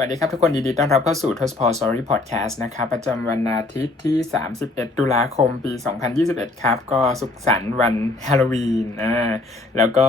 วัสดีครับ ทุกคนยินดีต้อนรับเข้าสู่ t o s p o r Story Podcast นะครับ ประจำวันอาทิตย์ที่ 31 ตุลาคมปี 2021 ครับ ก็สุขสันต์วันฮาโลวีนอ่าแล้วก็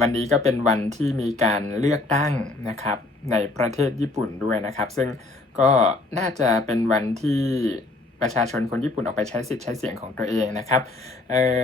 วันนี้ก็เป็นวันที่มีการเลือกตั้งนะครับ ในประเทศญี่ปุ่นด้วยนะครับ ซึ่งก็น่าจะเป็นวันที่ประชาชนคนญี่ปุ่นออกไปใช้สิทธิ์ใช้เสียงของตัวเองนะครับเออ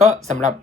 ก็สำหรับ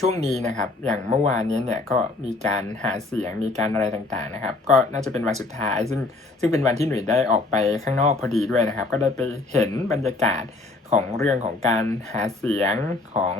ช่วงนี้นะครับ อย่างเมื่อวานนี้เนี่ยก็มีการหาเสียงมีการอะไรต่างๆนะครับ ก็น่าจะเป็นวันสุดท้าย ซึ่งซึ่งเป็นวันที่หนุ่ยได้ออกไปข้างนอกพอดีด้วยนะครับ ก็ได้ไปเห็นบรรยากาศของเรื่องของการหาเสียงของ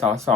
สส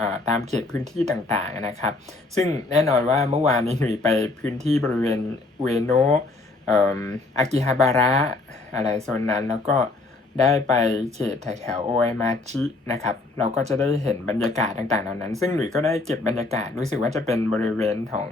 อ่าตามเขตพื้นที่ต่างๆนะครับ ซึ่งแน่นอนว่าเมื่อวานนี้หนุ่ยไปพื้นที่บริเวณเอโนอ่ออากิฮาบาระอะไรโซนนั้นแล้วก็ ได้ไปเขตแถวโอเอมาชินะครับ เราก็จะได้เห็นบรรยากาศต่างๆ เหล่านั้น ซึ่งหนุ่ยก็ได้เก็บบรรยากาศรู้สึกว่าจะเป็นบริเวณของ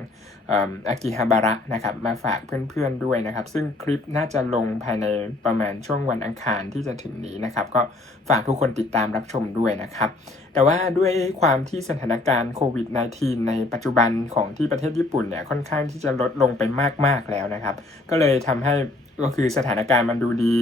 อากิฮาบาระนะครับ มาฝากเพื่อนๆด้วยนะครับ ซึ่งคลิปน่าจะลงภายในประมาณช่วงวันอังคารที่จะถึงนี้นะครับ ก็ฝากทุกคนติดตามรับชมด้วยนะครับ แต่ว่าด้วยความที่สถานการณ์โควิด -19 ในปัจจุบันของที่ประเทศญี่ปุ่นเนี่ยค่อนข้างที่จะลดลงไปมากๆแล้วนะครับ ก็เลยทำให้ ก็คือสถานการณ์มันดูดี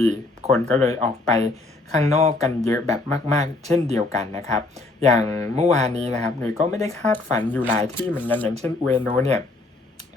คนก็เลยออกไปข้างนอกกันเยอะแบบมาก ๆ เช่นเดียวกันนะครับ อย่างเมื่อวานนี้นะครับหนุ่ยก็ไม่ได้คาดฝันอยู่หลายที่เหมือนกันอย่างเช่นอุเอโนเนี่ย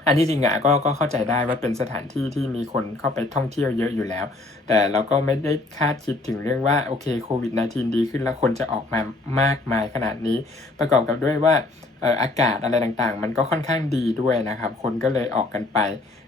อันที่จริงอะก็ก็เข้าใจได้ว่าเป็นสถานที่ที่มีคนเข้าไปท่องเที่ยวเยอะอยู่แล้ว แต่เราก็ไม่ได้คาดคิดถึงเรื่องว่าโอเคโควิด -19 ดีขึ้นแล้วคนจะออกมามากมายขนาดนี้ ประกอบกับด้วยว่าอออากาศอะไรต่างๆ มันก็ค่อนข้างดีด้วยนะครับ คนก็เลยออกกันไป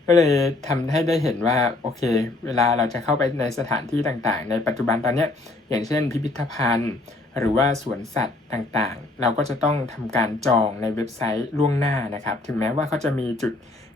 ก็เลยทำให้ได้เห็นว่าโอเค เวลาเราจะเข้าไปในสถานที่ต่างๆ ในปัจจุบันตอนนี้อย่างเช่น พิพิธภัณฑ์ หรือว่าสวนสัตว์ต่างๆ เราก็จะต้องทำการจองในเว็บไซต์ล่วงหน้านะครับ ถึงแม้ว่าเขาจะมีจุด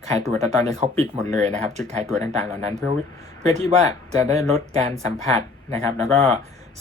ขายตั๋วแต่ตอนนี้เขาปิดหมดเลยนะครับ จุดขายตั๋วต่างๆ เหล่านั้น เพื่อเพื่อที่ว่าจะได้ลดการสัมผัสนะครับ แล้วก็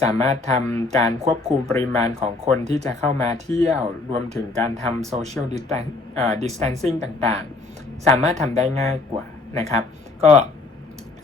สามารถทำการควบคุมปริมาณของคนที่จะเข้ามาเที่ยว รวมถึงการทำ social distan- เอ่อ distancing ต่างๆ สามารถทำได้ง่ายกว่านะครับ ก็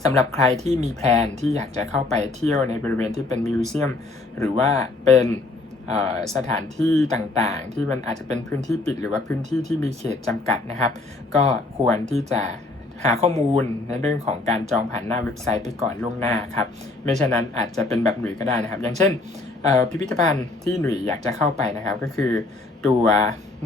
สำหรับใครที่มีแพลนที่อยากจะเข้าไปเที่ยวในบริเวณที่เป็นมิวเซียม หรือว่าเป็นสถานที่ต่างๆ ที่มันอาจจะเป็นพื้นที่ปิดหรือว่าพื้นที่ที่มีเขตจำกัดนะครับ ก็ควรที่จะหาข้อมูลในเรื่องของการจองผ่านหน้าเว็บไซต์ไปก่อนล่วงหน้าครับไม่ฉะนั้นอาจจะเป็นแบบหนุ่ยก็ได้นะครับ อย่างเช่นพิพิธภัณฑ์ที่หนุ่ยอยากจะเข้าไปนะครับ ก็คือ ตัว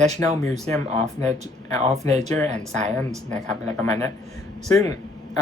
National Museum of Nature, of Nature and Science นะครับอะไรประมาณนี้ซึ่งเ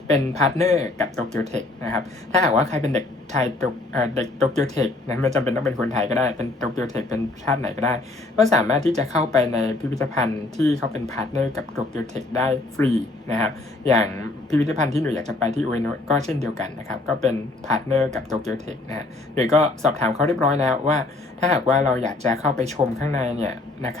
เป็นพาร์ทเนอร์กับ Tokyo Tech นะครับ ถ้าหากว่าใครเป็นเด็ก ไทยโตเอ่อเด็กโตเกียวเทคนะไม่จำเป็นต้องเป็นคนไทยก็ได้ เป็นโตเกียวเทคเป็นชาติไหนก็ได้ ก็สามารถที่จะเข้าไปในพิพิธภัณฑ์ที่เขาเป็นพาร์ทเนอร์กับโตเกียวเทคได้ฟรีนะครับ อย่างพิพิธภัณฑ์ที่หนูอยากจะไปที่อุเอโนะก็เช่นเดียวกันนะครับ ก็เป็นพาร์ทเนอร์กับโตเกียวเทคนะฮะหรือก็สอบถามเขาเรียบร้อยแล้วว่า ถ้าหากว่าเราอยากจะเข้าไปชมข้างในเนี่ยนะค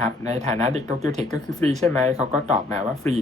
รับ ในฐานะเด็กโตเกียวเทคก็คือฟรีใช่ไหมเขาก็ตอบมาว่าฟรี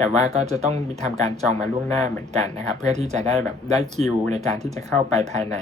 แต่ว่าก็จะต้องมีทำการจองมาล่วงหน้าเหมือนกันนะครับ เพื่อที่จะได้แบบได้คิวในการที่จะเข้าไปภายใน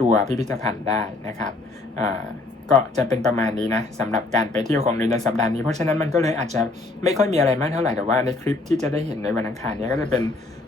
ตัวพิพิธภัณฑ์ได้นะครับอ่าก็จะเป็นประมาณนี้นะสำหรับการไปเที่ยวของเดือนในสัปดาห์นี้เพราะฉะนั้นมันก็เลยอาจจะไม่ค่อยมีอะไรมากเท่าไหร่แต่ว่าในคลิปที่จะได้เห็นในวันอังคารเนี้ยก็จะเป็น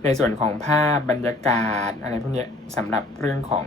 ในส่วนของภาพบรรยากาศอะไรพวกนี้สำหรับเรื่องของ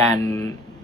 การ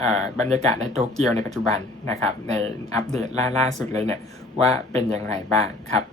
อ่อบรรยากาศในโตเกียวในปัจจุบันนะครับในอัปเดตล่าล่าสุดเลยเนี่ยว่าเป็นอย่างไรบ้างครับ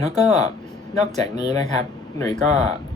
แล้วก็นอกจากนี้นะครับหนุ่ยก็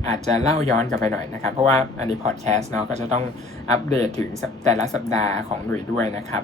อาจจะเล่าย้อนกลับไปหน่อยนะครับ เพราะว่าอันนี้พอดแคสต์เนาะก็จะต้องอัปเดตถึงแต่ละสัปดาห์ของหนุ่ยด้วยนะครับ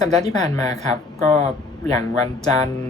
สัปดาห์ที่ผ่านมาครับ ก็อย่างวันจันทร์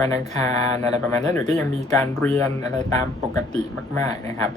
วันอังคารอะไรประมาณนี้หนุ่ยก็ยังมีการเรียนอะไรตามปกติมาก ๆนะครับ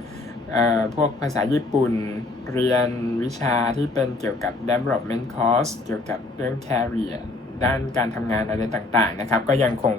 พวกภาษาญี่ปุ่นเรียนวิชาที่เป็นเกี่ยวกับ development course เกี่ยวกับเรื่อง career ด้านการทำงานอะไรต่างๆนะครับ ก็ยังคง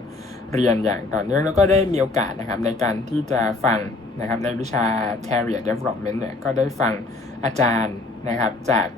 เรียนอย่างต่อเนื่องแล้วก็ได้มีโอกาสนะครับในการที่จะฟังนะครับในวิชา career development เนี่ยก็ได้ฟังอาจารย์นะครับจาก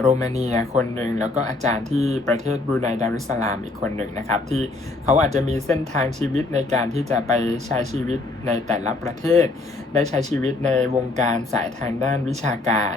โรมาเนียคนหนึ่งแล้วก็อาจารย์ที่ประเทศบรูไนดารุสสลามอีกคนหนึ่งนะครับ ที่เขาอาจจะมีเส้นทางชีวิตในการที่จะไปใช้ชีวิตในแต่ละประเทศ ได้ใช้ชีวิตในวงการสายทางด้านวิชาการ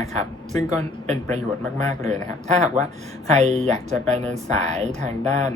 นะครับ ซึ่งก็เป็นประโยชน์มาก ๆ เลยนะครับ ถ้าหากว่าใครอยากจะไปในสายทางด้าน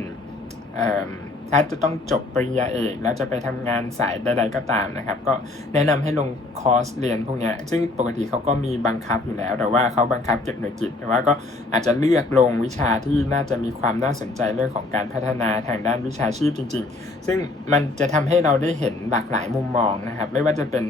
ถ้าจะต้องจบปริญญาเอก แล้วจะไปทำงานสายใด ๆ ก็ตามนะครับ ก็แนะนำให้ลงคอร์สเรียนพวกนี้ซึ่งปกติเขาก็มีบังคับอยู่แล้ว แต่ว่าเขาบังคับเก็บหน่วยกิจแต่ว่าก็อาจจะเลือกลงวิชาที่น่าจะมีความน่าสนใจเรื่องของการพัฒนาทางด้านวิชาชีพจริง ๆ ซึ่งมันจะทำให้เราได้เห็นหลากหลายมุมมองนะครับ ไม่ว่าจะเป็น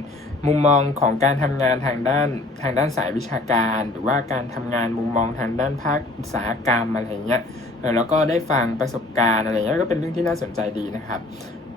มุมมองของการทำงานทางด้านทางด้านสายวิชาการ หรือว่าการทำงานมุมมองทางด้านภาคอุตสาหกรรมอะไรเงี้ย เออแล้วก็ได้ฟังประสบการณ์อะไรเงี้ยก็เป็นเรื่องที่น่าสนใจดีนะครับ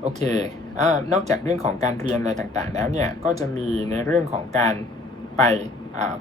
โอเคอนอกจากเรื่องของการเรียนอะไรต่างๆ แล้วเนี่ยก็จะมีในเรื่องของการไป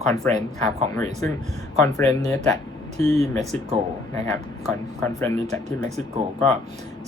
คอนเฟรนซ์ครับของหน่วยซึ่งคอนเฟรนซ์นี้จัด ที่เม็กซิโกนะครับคอนคอนเฟรนซ์นี้จัดที่เม็กซิโกก็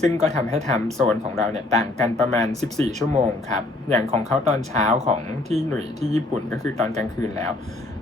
ซึ่งก็ทำให้ทำโซนของเราเนี่ยต่างกันประมาณ 14 ชั่วโมงครับอย่างของเขาตอนเช้าของที่หน่วยที่ญี่ปุ่นก็คือตอนกลางคืนแล้ว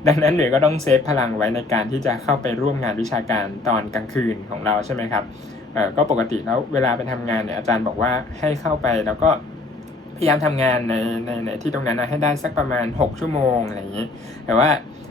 ดังนั้นหน่วยก็ต้องเซฟพลังไว้ในการที่จะเข้าไปร่วมงานวิชาการตอนกลางคืนของเราใช่ไหมครับก็ปกติแล้วเวลาไปทำงานเนี่ยอาจารย์บอกว่าให้เข้าไปแล้วก็ พยายามทำงานในในในที่ตรงนั้นนะให้ได้สักประมาณ 6 ชั่วโมงอะไรอย่างนี้ แต่ว่า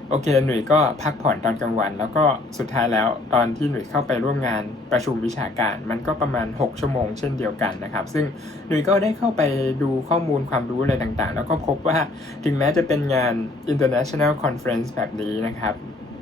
โอเคหนุ่ยก็พักผ่อนตอนกลางวัน แล้วก็สุดท้ายแล้วตอนที่หนุ่ยเข้าไปร่วมงานประชุมวิชาการ มันก็ประมาณ 6 ชั่วโมงเช่นเดียวกันนะครับ ซึ่งหนุ่ยก็ได้เข้าไปดูข้อมูลความรู้อะไรต่างๆ แล้วก็พบว่าถึงแม้จะเป็นงาน international conference แบบนี้นะครับ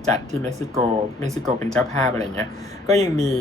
จัดที่เม็กซิโกเม็กซิโกเป็นเจ้าภาพอะไรเงี้ยก็ยังมี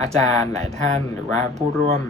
อาจารย์หลายท่านหรือว่าผู้ร่วม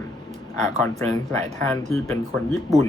คอนเฟรนซ์หลายท่านที่เป็นคนญี่ปุ่น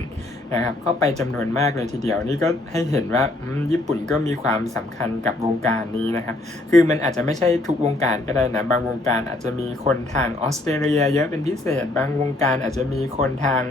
นะครับเข้าไปจำนวนมากเลยทีเดียวนี่ก็ให้เห็นว่าญี่ปุ่นก็มีความสำคัญกับวงการนี้นะครับ คือมันอาจจะไม่ใช่ทุกวงการก็ได้นะ บางวงการอาจจะมีคนทางออสเตรเลีย เยอะเป็นพิเศษ บางวงการอาจจะมีคนทาง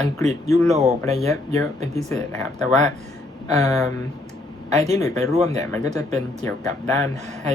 อังกฤษยุโรปอะไรเยอะเยอะเป็นพิเศษนะครับ แต่ว่าไอ้ที่หนุ่ยไปร่วมเนี่ยมันก็จะเป็นเกี่ยวกับด้านให้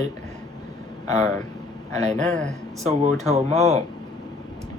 อะไรนะโซโวโทโม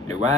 หรือว่า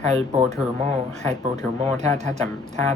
ไฮโปเทอร์โมไฮโปเทอร์โมถ้าถ้าจำถ้า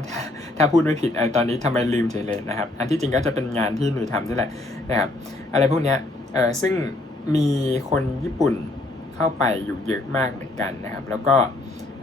ถ้าพูดไม่ผิดไอตอนนี้ทำไมลืมเฉยเลยนะครับ อันที่จริงก็จะเป็นงานที่หนุ่ยทำนี่แหละนะครับ อะไรพวกนี้เออซึ่งมีคนญี่ปุ่นเข้าไปอยู่เยอะมากเหมือนกันนะครับ แล้วก็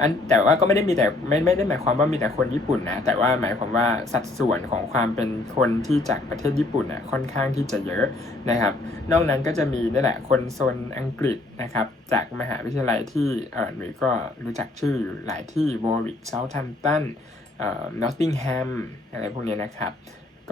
อันแต่ว่าก็ไม่ได้มีแต่ไม่ไม่ได้หมายความว่ามีแต่คนญี่ปุ่นนะ แต่ว่าหมายความว่าสัดส่วนของความเป็นคนที่จากประเทศญี่ปุ่นน่ะค่อนข้างที่จะเยอะนะครับ นอกนั้นก็จะมีนี่แหละคนโซนอังกฤษนะครับ จากมหาวิทยาลัยที่เออหนุ่ยก็รู้จักชื่ออยู่หลายที่วอร์วิกเซาท์แฮมตันเอ่อนอตติงแฮมอะไรพวกนี้นะครับ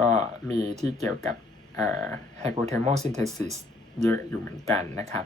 ก็มีที่เกี่ยวกับเอ่อไฮโปเทอร์โมซินเทซิสเยอะอยู่เหมือนกันนะครับ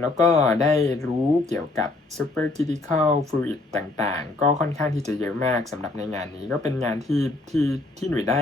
แล้วก็ได้รู้เกี่ยวกับ super critical fluid ต่างๆ ก็ค่อนข้างที่จะเยอะมากสำหรับในงานนี้ ก็เป็นงานที่ที่ที่หน่ยได้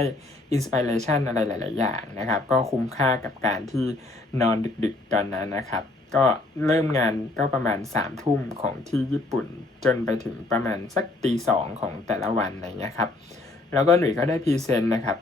inspiration อะไรหลาย ๆ อย่างนะครับ ก็คุ้มค่ากับการที่นอนดึก ๆ ตอนนั้นนะครับ ก็เริ่มงานก็ประมาณ3ามทุ่มของที่ญี่ปุ่น จนไปถึงประมาณสักตีสองของแต่ละวันอะไรเงี้ยครับ แล้วก็หนุ่ยก็ได้พรีเซนต์นะครับ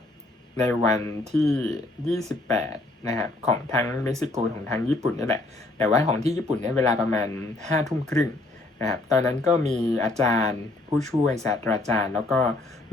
ในวันที่ 28 นะครับของทั้งเม็กซิโกของทั้งญี่ปุ่นนี่แหละ แต่ว่าของที่ญี่ปุ่นเนี่ยเวลาประมาณ5ทุ่มครึ่งนะครับตอนนั้นก็มีอาจารย์ผู้ช่วยศาสตราจารย์ แล้วก็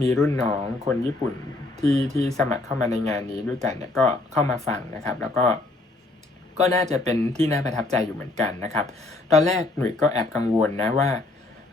มีรุ่นน้องคนญี่ปุ่นที่ที่สมัครเข้ามาในงานนี้ด้วยกันเนี่ยก็เข้ามาฟังนะครับ แล้วก็ก็น่าจะเป็นที่น่าประทับใจอยู่เหมือนกันนะครับ ตอนแรกหนุ่ยก็แอบกังวลนะว่า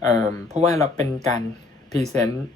เเพราะว่าเราเป็นการพรีเซนต์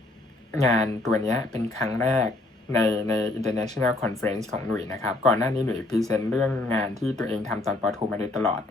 งานตัวนี้เป็นครั้งแรก ในใน international conference ของหนุ่ยนะครับ ก่อนหน้านี้หนุ่ยพรีเซนต์เรื่องงานที่ตัวเองทำตอนปโทมาโดยตลอด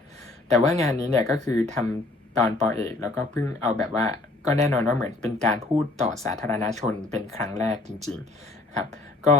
แต่ว่างานนี้เนี่ยก็คือทำตอนปอเอก แล้วก็เพิ่งเอาแบบว่าก็แน่นอนว่าเหมือนเป็นการพูดต่อสาธารณชนเป็นครั้งแรกจริงๆครับ ก็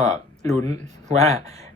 ลุ้นว่า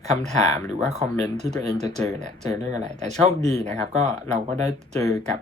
คำถามหรือว่าคอมเมนต์ที่ตัวเองจะเจอเนี่ยเจอเรื่องอะไร แต่โชคดีนะครับ ก็เราก็ได้เจอกับ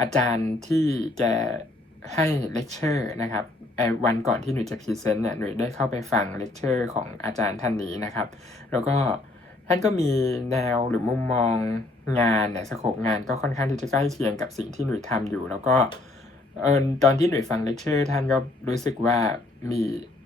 อาจารย์ที่แก ให้เลคเชอร์นะครับไอ้วันก่อนที่หนูจะพรีเซนต์เนี่ยหนูได้เข้าไปฟังเลคเชอร์ของอาจารย์ท่านนี้นะครับ แล้วก็ท่านก็มีแนวหรือมุมมองงานเนี่ยสโคปงานก็ค่อนข้างที่จะใกล้เคียงกับสิ่งที่หนูทำอยู่ แล้วก็เออตอนที่หนูฟังเลคเชอร์ท่านก็รู้สึกว่ามี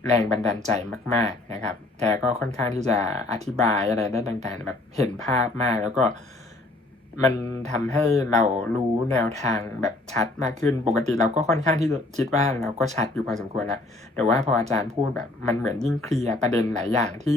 แรงบันดาลใจมาก ๆนะครับแกก็ค่อนข้างที่จะอธิบายอะไรได้ต่างๆแบบเห็นภาพมากแล้วก็ มันทำให้เรารู้แนวทางแบบชัดมากขึ้น ปกติเราก็ค่อนข้างที่จะคิดว่าเราก็ชัดอยู่พอสมควรแล้ว แต่ว่าพออาจารย์พูดแบบมันเหมือนยิ่งเคลียร์ประเด็นหลายอย่างที่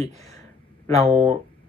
เรา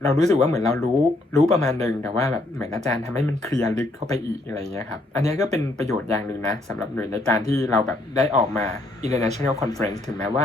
เรารู้สึกว่าเหมือนเรารู้รู้ประมาณหนึ่งแต่ว่าแบบเหมือนอาจารย์ทำให้มันเคลียร์ลึกเข้าไปอีกอะไรเงี้ยครับ อันนี้ก็เป็นประโยชน์อย่างหนึ่งนะสำหรับหน่วยในการที่เราแบบได้ออกมา international conference ถึงแม้ว่า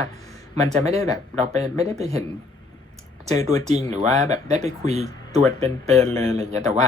มันจะไม่ได้แบบเราไปไม่ได้ไปเห็นเจอตัวจริงหรือว่าแบบได้ไปคุยตัวเป็นๆเลยอะไรเงี้ยแต่ว่า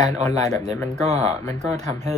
การออนไลน์แบบนี้มันก็มันก็ทำให้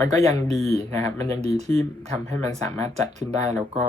มันก็ยังดีนะครับ มันยังดีที่ทำให้มันสามารถจัดขึ้นได้แล้วก็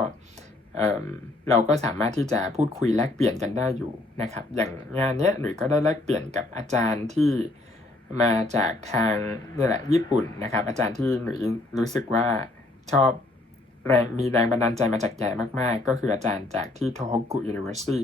เเราก็สามารถที่จะพูดคุยแลกเปลี่ยนกันได้อยู่นะครับ อย่างงานนี้หนุ่ยก็ได้แลกเปลี่ยนกับอาจารย์ที่มาจากทางนี่แหละญี่ปุ่นนะครับ อาจารย์ที่หนุ่ยรู้สึกว่าชอบแรงมีแรงบันดาลใจมาจากแกมาก ๆ ก็คืออาจารย์จากที่โทฮกุ University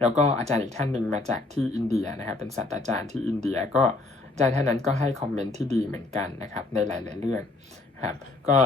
แล้วก็อาจารย์อีกท่านหนึ่งมาจากที่อินเดียนะครับ เป็นศาสตราจารย์ที่อินเดียก็ อาจารย์ท่านั้นก็ให้คอมเมนต์ที่ดีเหมือนกันนะครับในหลาย ๆ เรื่องครับก็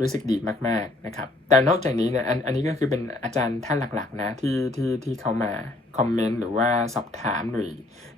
รู้สึกดีมาก ๆ นะครับ แต่นอกจากนี้เนี่ยอันอันนี้ก็คือเป็นอาจารย์ท่านหลัก ๆ นะที่ที่ที่เขามาคอมเมนต์หรือว่าสอบถามหน่ย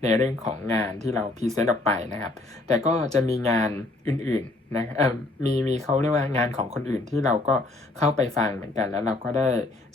ในเรื่องของงานที่เราพรีเซนต์ออกไปนะครับ แต่ก็จะมีงานอื่น ๆ นะเออมีมีเขาเรียกว่างานของคนอื่นที่เราก็เข้าไปฟังเหมือนกัน แล้วเราก็ได้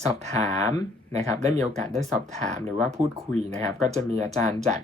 สอบถามนะครับ ได้มีโอกาสได้สอบถามหรือว่าพูดคุยนะครับ ก็จะมีอาจารย์จาก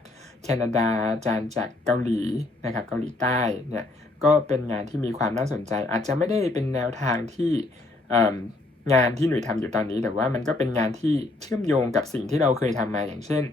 แคนาดาอาจารย์จากเกาหลีนะครับเกาหลีใต้เนี่ยก็เป็นงานที่มีความน่าสนใจ อาจจะไม่ได้เป็นแนวทางที่งานที่หนุ่ยทำอยู่ตอนนี้แต่ว่ามันก็เป็นงานที่เชื่อมโยงกับสิ่งที่เราเคยทำมาอย่างเช่น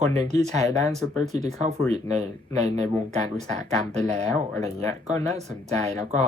คนหนึ่งที่ใช้ด้าน supercritical fluid ในในในวงการอุตสาหกรรมไปแล้วอะไรเงี้ยก็น่าสนใจแล้วก็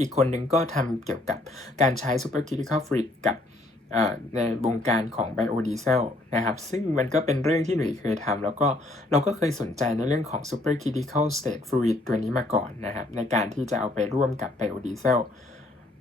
อีกคนหนึ่งก็ทำเกี่ยวกับการใช้ supercritical fluid กับ ในวงการของไบโอดีเซลนะครับ ซึ่งมันก็เป็นเรื่องที่หนุ่ยเคยทำแล้วก็เราก็เคยสนใจในเรื่องของ supercritical state fluid ตัวนี้มาก่อนนะครับ ในการที่จะเอาไปร่วมกับไบโอดีเซล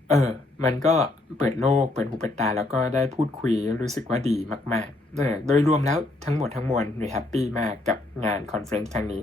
เออ มันก็เปิดโลก เปิดหูเปิดตา แล้วก็ได้พูดคุยรู้สึกว่าดีมากๆเออโดยรวมแล้วทั้งหมดทั้งมวลหนูแฮปปี้มากกับงานคอนเฟรนซ์ครั้งนี้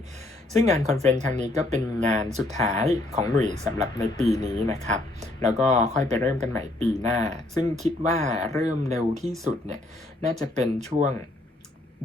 ซึ่งงานคอนเฟรนซ์ครั้งนี้ก็เป็นงานสุดท้ายของหนุ่ยสำหรับในปีนี้นะครับ แล้วก็ค่อยไปเริ่มกันใหม่ปีหน้า ซึ่งคิดว่าเริ่มเร็วที่สุดเนี่ย น่าจะเป็นช่วง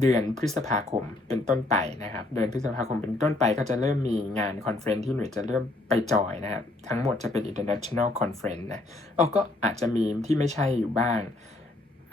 เดือนพฤษภาคมเป็นต้นไปนะครับ เดือนพฤษภาคมเป็นต้นไปก็จะเริ่มมีงานคอนเฟรนซ์ที่หน่วยจะเริ่มไปจอยนะครับ ทั้งหมดจะเป็น international conference นะอ๋อก็อาจจะมีที่ไม่ใช่อยู่บ้าง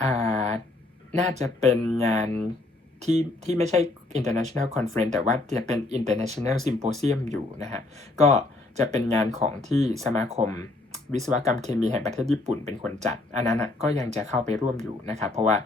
อ่าน่าจะเป็นงานที่ที่ไม่ใช่ international conference แต่ว่าจะเป็น international symposium อยู่นะฮะ ก็จะเป็นงานของที่สมาคมวิศวกรรมเคมีแห่งประเทศญี่ปุ่นเป็นคนจัด อันนั้นก็ยังจะเข้าไปร่วมอยู่นะครับ เพราะว่า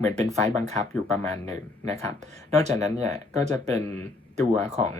เหมือนเป็นไฟบังคับอยู่ประมาณหนึ่งนะครับ นอกจากนั้นเนี่ยก็จะเป็นตัวของ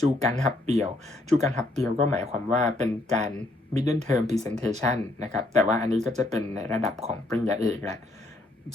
จูกังหับเปียว จูกังหับเปียวก็หมายความว่าเป็นการ middle term presentation นะครับ แต่ว่าอันนี้ก็จะเป็นในระดับของปริญญาเอกแหละ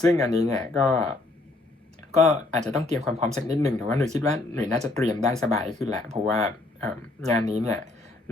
ซึ่งอันนี้เนี่ยก็ก็อาจจะต้องเตรียมความพร้อมสักนิดหนึ่งแต่ว่าหนูคิดว่าหนูน่าจะเตรียมได้สบายขึ้นแหละ เพราะว่างานนี้เนี่ย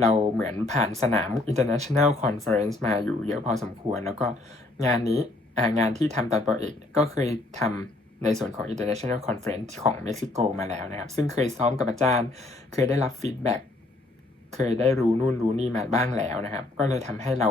เราเหมือนผ่านสนาม international conference มาอยู่เยอะพอสมควร แล้วก็งานนี้ งานที่ทำตอนปอเอกก็เคยทำในส่วนของ International Conference ของเม็กซิโกมาแล้วนะครับ ซึ่งเคยซ้อมกับอาจารย์ เคยได้รับฟีดแบ็กเคยได้รู้นู่นรู้นี่มาบ้างแล้วนะครับ ก็เลยทำให้เรา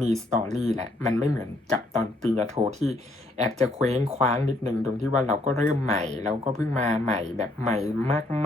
มีสตอรี่แหละ มันไม่เหมือนกับตอนปริญญาโทที่แอบจะเคว้งคว้างนิดนึงตรงที่ว่าเราก็เริ่มใหม่ เราก็เพิ่งมาใหม่แบบใหม่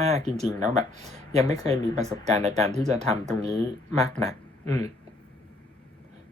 มากๆจริง ๆ แล้วแบบ ยังไม่เคยมีประสบการณ์ในการที่จะทำตรงนี้มากหนัก อืม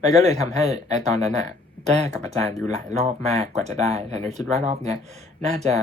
ไปก็เลยทำให้ไอตอนนั้นอะ แก้กับอาจารย์อยู่หลายรอบมากกว่าจะได้ แต่หนูคิดว่ารอบเนี้ยน่าจะ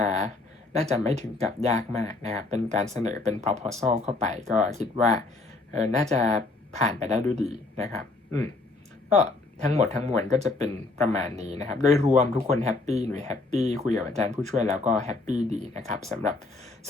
น่าจะไม่ถึงกับยากมากนะครับ เป็นการเสนอเป็น proposal เข้าไป ก็คิดว่าเออน่าจะผ่านไปได้ด้วยดีนะครับ อืมก็ทั้งหมดทั้งมวลก็จะเป็นประมาณนี้นะครับ โดยรวมทุกคนแฮปปี้หน่วยแฮปปี้คุยกับอาจารย์ผู้ช่วยแล้วก็แฮปปี้ดีนะครับสำหรับ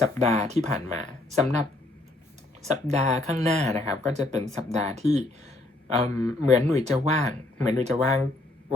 สัปดาห์ที่ผ่านมาสำหรับสัปดาห์ข้างหน้านะครับ ก็จะเป็นสัปดาห์ที่เเหมือนหน่วยจะว่าง เหมือนหน่วยจะว่าง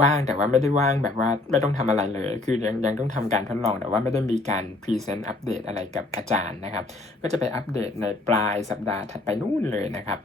ว่างแต่ว่าไม่ได้ว่างแบบว่าไม่ต้องทำอะไรเลย คือยังยังต้องทำการทดลองแต่ว่าไม่ได้มีการพรีเซนต์อัปเดตอะไรกับอาจารย์นะครับ ก็จะไปอัปเดตในปลายสัปดาห์ถัดไปนู่นเลยนะครับ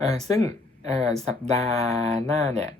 เออซึ่งเออสัปดาห์หน้าเนี่ย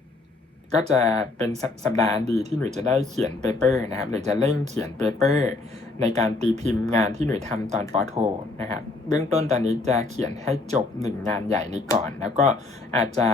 ก็จะเป็นสัปดาห์ดีที่หน่วยจะได้เขียนเปเปอร์นะครับหรือจะเร่งเขียนเปเปอร์ในการตีพิมพ์งานที่หน่วยทำตอนปอโทนะครับเบื้องต้นตอนนี้จะเขียนให้จบ 1 งานใหญ่นี้ก่อน แล้วก็อาจจะ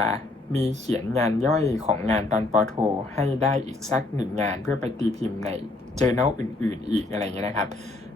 มีเขียนงานย่อยของงานตอนปอโท ให้ได้อีกสักหนึ่งงานเพื่อไปตีพิมพ์ใน journal อื่น ๆ อีกอะไรเงี้ยนะครับ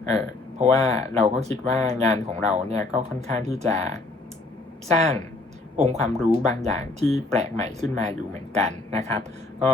เออเพราะว่าเราก็คิดว่างานของเราเนี่ยก็ค่อนข้างที่จะสร้างองค์ความรู้บางอย่างที่แปลกใหม่ขึ้นมาอยู่เหมือนกันนะครับ ก็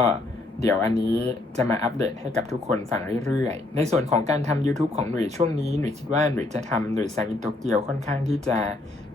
เดี๋ยวอันนี้จะมาอัปเดตให้กับทุกคนฟังเรื่อยๆ ในส่วนของการทำ YouTube ของหน่วยช่วงนี้หน่วยคิดว่าหน่วยจะทำหน่วยสังอินโตเกียวค่อนข้างที่จะ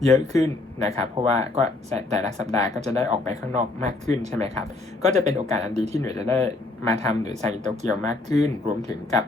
เยอะขึ้นนะครับ เพราะว่าก็แต่ละสัปดาห์ก็จะได้ออกไปข้างนอกมากขึ้นใช่ไหมครับ ก็จะเป็นโอกาสอันดีที่หน่วยจะได้มาทำหน่วยสังอินโตเกียวมากขึ้น รวมถึงกับ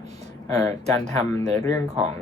การทำในเรื่องของ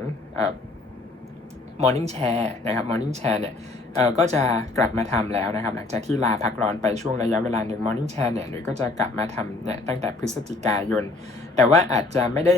Morning Share นะครับ Morning Share เนี่ยเอ่อก็จะกลับมาทำแล้วนะครับ หลังจากที่ลาพักร้อนไปช่วงระยะเวลาหนึ่ง Morning Share เนี่ยหนูก็จะกลับมาทำเนี่ยตั้งแต่พฤศจิกายน แต่ว่าอาจจะไม่ได้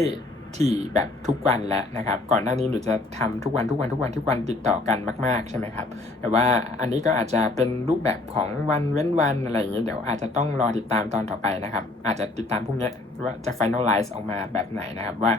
ถี่แบบทุกวันแล้วนะครับ ก่อนหน้านี้หนูจะทำทุกวันทุกวันทุกวันทุกวันติดต่อกันมาก ๆ ใช่ไหมครับ แต่ว่าอันนี้ก็อาจจะเป็นรูปแบบของวันเว้นวันอะไรอย่างเงี้ยเดี๋ยวอาจจะต้องรอติดตามตอนต่อไปนะครับ อาจจะติดตามพรุ่งนี้ว่าจะ finalize ออกมาแบบไหนนะครับว่า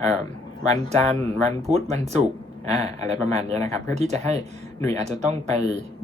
เอ่อวันจันทร์วันพุธวันศุกร์ อ่าอะไรประมาณนี้นะครับ เพื่อที่จะให้หนุ่ยอาจจะต้องไป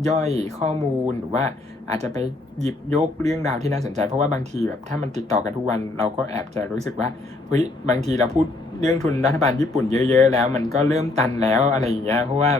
ย่อยข้อมูลหรือว่าอาจจะไปหยิบยกเรื่องราวที่น่าสนใจ เพราะว่าบางทีแบบถ้ามันติดต่อกันทุกวันเราก็แอบจะรู้สึกว่าเฮ้ยบางทีเราพูดเรื่องทุนรัฐบาลญี่ปุ่นเยอะ ๆ แล้ว มันก็เริ่มตันแล้วอะไรอย่างเงี้ยเพราะว่า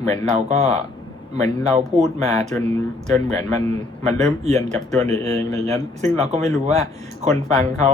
เหมือนเราก็เหมือนเราพูดมาจนจนเหมือนมันมันเริ่มเอียนกับตัวหนูเองอะไรเงี้ยซึ่งเราก็ไม่รู้ว่าคนฟังเขา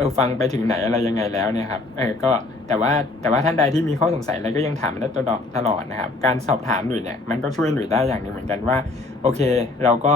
ออฟังไปถึงไหนอะไรยังไงแล้วเนี่ยครับเออก็แต่ว่าแต่ว่าท่านใดที่มีข้อสงสัยอะไรก็ยังถามได้ตลอดตลอดนะครับ การสอบถามหนุ่ยเนี่ยมันก็ช่วยหนุ่ยได้อย่างหนึ่งเหมือนกันว่า โอเคเราก็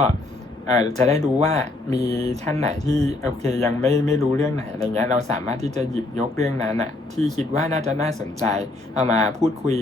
เออจะได้รู้ว่ามีท่านไหนที่โอเคยังไม่ไม่รู้เรื่องไหนอะไรเงี้ยเราสามารถที่จะหยิบยกเรื่องนั้นอะที่คิดว่าน่าจะน่าสนใจเอามาพูดคุย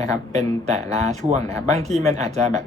นะครับเป็นแต่ละช่วงนะครับบางทีมันอาจจะแบบ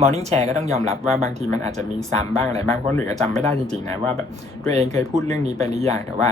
Morning Share ก็ต้องยอมรับว่าบางทีมันอาจจะมีซ้ำบ้างอะไรบ้างเพราะหนูก็จำไม่ได้จริงๆนะว่าแบบตัวเองเคยพูดเรื่องนี้ไปหรือยังแต่ว่า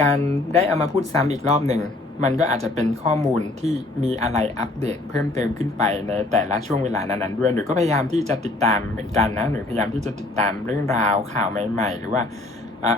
การได้เอามาพูดซ้ำอีกรอบหนึ่งมันก็อาจจะเป็นข้อมูลที่มีอะไรอัปเดต เพิ่มเติมขึ้นไปในแต่ละช่วงเวลานั้นๆด้วยหนูก็พยายามที่จะติดตามเหมือนกันนะหนูพยายามที่จะติดตามเรื่องราวข่าวใหม่ ๆ หรือว่า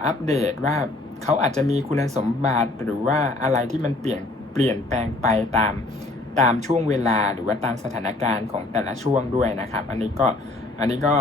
อัปเดตว่าเขาอาจจะมีคุณสมบัติหรือว่าอะไรที่มันเปลี่ยนเปลี่ยนแปลงไปตาม ตามช่วงเวลาหรือว่าตามสถานการณ์ของแต่ละช่วงด้วยนะครับ อันนี้ก็อันนี้ก็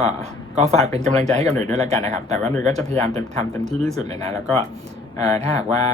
ก็ฝากเป็นกำลังใจให้กับหนูด้วยแล้วกันนะครับ แต่ว่าหนูก็จะพยายามเต็มทำเต็มที่ที่สุดเลยนะ แล้วก็เอ่อถ้าหากว่า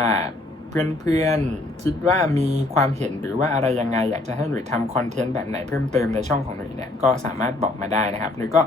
เพื่อนๆคิดว่ามีความเห็นหรือว่าอะไรยังไงอยากจะให้หนุ่ยทำคอนเทนต์แบบไหนเพิ่มเติมในช่องของหนุ่ยเนี่ยก็สามารถบอกมาได้นะครับหนุ่ยก็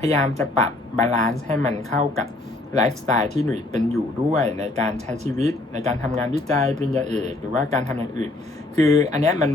พยายามจะปรับบาลานซ์ให้มันเข้ากับ ไลฟ์สไตล์ที่หนุ่ยเป็นอยู่ด้วยในการใช้ชีวิต ในการทำงานวิจัยปริญญาเอก หรือว่าการทำอย่างอื่น คืออันนี้มัน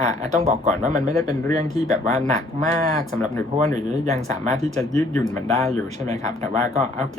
อะต้องบอกก่อนว่ามันไม่ได้เป็นเรื่องที่แบบว่าหนักมากสำหรับหนุ่ยเพราะว่าหนุ่ยยังสามารถที่จะยืดหยุ่นมันได้อยู่ใช่ไหมครับ แต่ว่าก็โอเค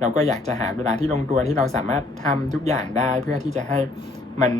เราก็อยากจะหาเวลาที่ลงตัวที่เราสามารถทำทุกอย่างได้เพื่อที่จะให้ มัน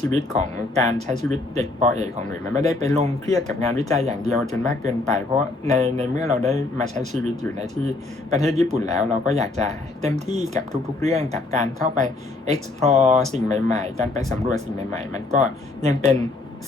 ชีวิตของการใช้ชีวิตเด็กปอเอกของหนุ่ยมันไม่ได้ไปลงเครียดกับงานวิจัยอย่างเดียวจนมากเกินไป เพราะในในเมื่อเราได้มาใช้ชีวิตอยู่ในที่ประเทศญี่ปุ่นแล้ว เราก็อยากจะเต็มที่กับทุกๆเรื่องกับการเข้าไป explore สิ่งใหม่ ๆ การไปสำรวจสิ่งใหม่ ๆ มันก็ยังเป็น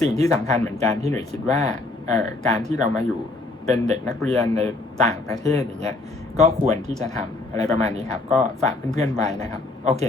สิ่งที่สำคัญเหมือนกันที่หนุ่ยคิดว่าเอ่อการที่เรามาอยู่เป็นเด็กนักเรียนในต่างประเทศอย่างเงี้ย ก็ควรที่จะทำอะไรประมาณนี้ครับ ก็ฝากเพื่อนๆไว้นะครับ โอเค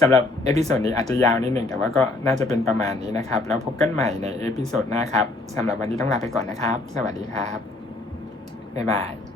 สำหรับเอพิโซดนี้อาจจะยาวนิดหนึ่งแต่ว่าก็น่าจะเป็นประมาณนี้นะครับ แล้วพบกันใหม่ในเอพิโซดหน้าครับสำหรับวันนี้ต้องลาไปก่อนนะครับ สวัสดีครับบ๊ายบาย